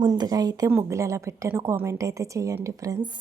ముందుగా అయితే ముగ్గులు ఎలా పెట్టానో కామెంట్ అయితే చేయండి ఫ్రెండ్స్.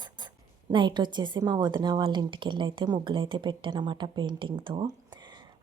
నైట్ వచ్చేసి మా వదిన వాళ్ళ ఇంటికి వెళ్ళి అయితే ముగ్గులు అయితే పెట్టానమాట పెయింటింగ్తో.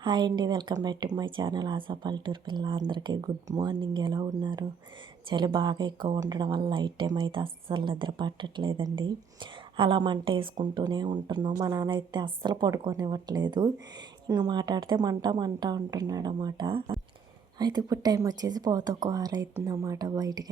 హాయ్ అండి welcome back to my channel Asha పల్లెటూరు పిల్ల అందరికీ గుడ్ మార్నింగ్. ఎలా ఉన్నారు? చలి బాగా ఎక్కువ ఉండడం వల్ల లైట్ టైం అయితే అస్సలు నిద్ర పట్టట్లేదండి. అలా మంట వేసుకుంటూనే ఉంటున్నాం. మా నాన్న అయితే అస్సలు పడుకోనివ్వట్లేదు. ఇంక మాట్లాడితే మంట మంట అంటున్నాడు అన్నమాట అయితే ఇప్పుడు టైం వచ్చేసి పోత ఒక ఆరు అవుతుంది అన్నమాట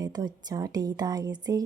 అయితే వచ్చా. టీ తాగేసి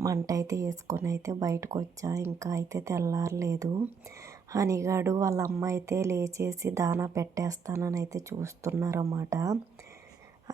మంట అయితే వేసుకొని అయితే బయటకు వచ్చా. ఇంకా అయితే తెల్లారలేదు. హనిగాడు వాళ్ళ అమ్మ అయితే లేచేసి దానా పెట్టేస్తానని అయితే చూస్తున్నారన్నమాట.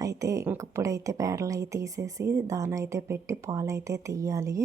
అయితే ఇంక ఇప్పుడైతే పేడలు అయితే తీసేసి దాన అయితే పెట్టి పాలు అయితే తీయాలి.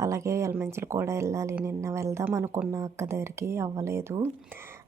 అలాగే ఎలమంచులు కూడా వెళ్ళాలి. నిన్న వెళ్దాం అనుకున్న అక్క దగ్గరికి అవ్వలేదు.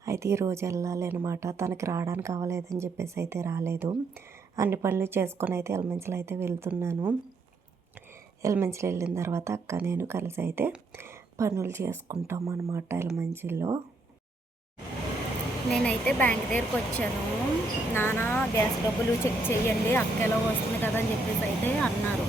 అయితే ఈరోజు వెళ్ళాలి అనమాట తనకి రావడానికి అవ్వలేదని చెప్పేసి అయితే రాలేదు. అన్ని పనులు చేసుకొని అయితే ఎలమంచిలో అయితే వెళ్తున్నాను. ఎలమంచిలో వెళ్ళిన తర్వాత అక్క నేను కలిసి అయితే పనులు చేసుకుంటాం అనమాట ఎలమంచిలో నేనైతే బ్యాంక్ దగ్గరకు వచ్చాను. నాన్న గ్యాస్ డబ్బులు చెక్ చేయండి అక్క ఎలా వస్తుంది కదా అని చెప్పేసి అయితే అన్నారు.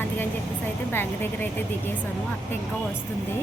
అందుకని చెప్పేసి అయితే బ్యాంక్ దగ్గర అయితే దిగేశాను. అక్క ఇంకా వస్తుంది.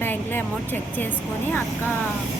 బ్యాంక్లో అమౌంట్ చెక్ చేసుకొని అక్క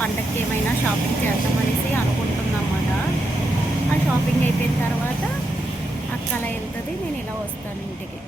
పండగకి ఏమైనా షాపింగ్ చేద్దామనేసి అనుకుంటుందన్నమాట. ఆ షాపింగ్ అయిపోయిన తర్వాత అక్క అలా వెళ్తుంది నేను ఇలా వస్తాను ఇంటికి.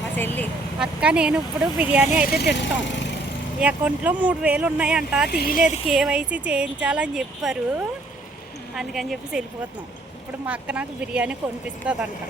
మా చెల్లి అక్క నేను ఇప్పుడు బిర్యానీ అయితే తింటాం. ఈ అకౌంట్లో మూడు వేలు ఉన్నాయంట తీయలేదు కేవైసీ చేయించాలని చెప్పారు. అందుకని చెప్పేసి వెళ్ళిపోతున్నాం. ఇప్పుడు మా అక్క నాకు బిర్యానీ కొనిపిస్తుంది అంట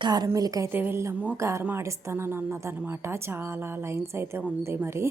కారం మిల్క్ అయితే వెళ్ళాము. కారం ఆడిస్తానని అన్నదనమాట. చాలా లైన్స్ అయితే ఉంది మరి.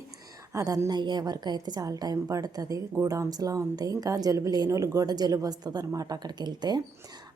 అదన్న అయ్యే వరకు అయితే చాలా టైం పడుతుంది. గూడాంస్లో ఉంది. ఇంకా జలుబు లేని వాళ్ళకి కూడా జలుబు వస్తుంది అనమాట అక్కడికి వెళ్తే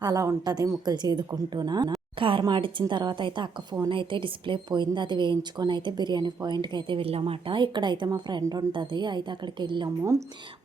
అలా ఉంటుంది ముక్కలు చీదుకుంటూనా. కారం ఆడిచ్చిన తర్వాత అయితే అక్క ఫోన్ అయితే డిస్ప్లే పోయింది. అది వేయించుకొని అయితే బిర్యానీ పాయింట్కి అయితే వెళ్ళామట. ఇక్కడ అయితే మా ఫ్రెండ్ ఉంటుంది. అయితే అక్కడికి వెళ్ళాము.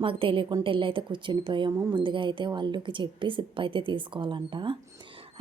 మాకు తెలియకుండా వెళ్ళి అయితే కూర్చుని పోయాము. ముందుగా అయితే వాళ్ళకి చెప్పి సిప్ అయితే తీసుకోవాలంట.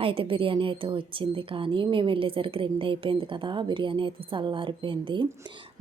అయితే బిర్యానీ అయితే వచ్చింది. కానీ మేము వెళ్ళేసరికి రెండు అయిపోయింది కదా బిర్యానీ అయితే చల్లారిపోయింది.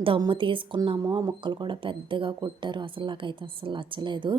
దమ్ము తీసుకున్నాము. ఆ ముక్కలు కూడా పెద్దగా కుట్టారు. అసలు నాకైతే అసలు నచ్చలేదు.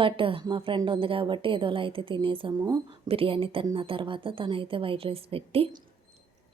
బట్ మా ఫ్రెండ్ ఉంది కాబట్టి ఏదోలా అయితే తినేసాము. బిర్యానీ తిన్న తర్వాత తనైతే వైట్ రైస్ పెట్టి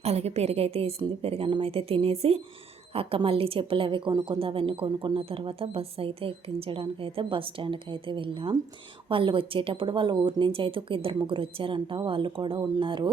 అలాగే పెరుగు అయితే వేసింది. పెరుగన్నం అయితే తినేసి అక్క మళ్ళీ చెప్పులు అవి కొనుక్కుంది అవన్నీ కొనుక్కున్న తర్వాత బస్సు అయితే ఎక్కించడానికి అయితే బస్ స్టాండ్కి అయితే వెళ్ళాం. వాళ్ళు వచ్చేటప్పుడు వాళ్ళ ఊరి నుంచి అయితే ఒక ఇద్దరు ముగ్గురు వచ్చారంట వాళ్ళు కూడా ఉన్నారు.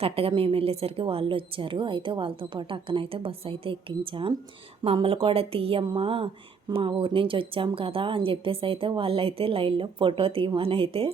కరెక్ట్గా మేము వెళ్ళేసరికి వాళ్ళు వచ్చారు. అయితే వాళ్ళతో పాటు అక్కనైతే బస్సు అయితే ఎక్కించాం. మమ్మల్ని కూడా తీయమ్మా మా ఊరి నుంచి వచ్చాం కదా అని చెప్పేసి అయితే వాళ్ళైతే లైన్లో ఫోటో తీయమని అయితే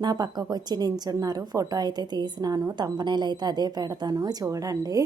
నా పక్కకు వచ్చి నించున్నారు. ఫోటో అయితే తీసినాను. తంబనేలు అయితే అదే పెడతాను. చూడండి.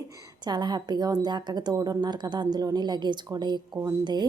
చాలా హ్యాపీగా ఉంది. అక్కకి తోడున్నారు కదా. అందులోని లగేజ్ కూడా ఎక్కువ ఉంది.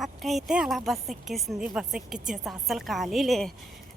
అక్క అయితే అలా బస్సు ఎక్కేసింది. బస్సు ఎక్కిచ్చేసి అసలు ఖాళీలే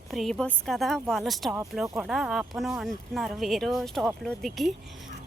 ఫ్రీ బస్ కదా. వాళ్ళ స్టాప్లో కూడా ఆపను అంటున్నారు. వేరే స్టాప్లో దిగి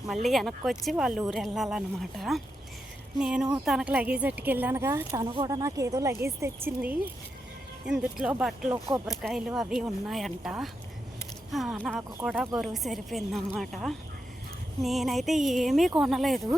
మళ్ళీ వెనక్కి వచ్చి వాళ్ళ ఊరు వెళ్ళాలన్నమాట. నేను తనకు లగేజ్ ఎట్టుకెళ్ళానుగా. తను కూడా నాకు ఏదో లగేజ్ తెచ్చింది. ఇందుట్లో బట్టలు కొబ్బరికాయలు అవి ఉన్నాయంట. నాకు కూడా బరువు సరిపోయిందన్నమాట. నేనైతే ఏమీ కొనలేదు.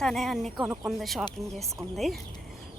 తనే అన్నీ కొనుక్కుంది షాపింగ్ చేసుకుంది.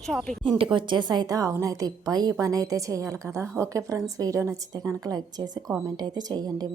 షాపింగ్ ఇంటికి వచ్చేసి అయితే అవునైతే ఇప్పై ఈ పని అయితే చేయాలి కదా. ఓకే ఫ్రెండ్స్ వీడియో నచ్చితే కనుక లైక్ చేసి కామెంట్ అయితే చేయండి.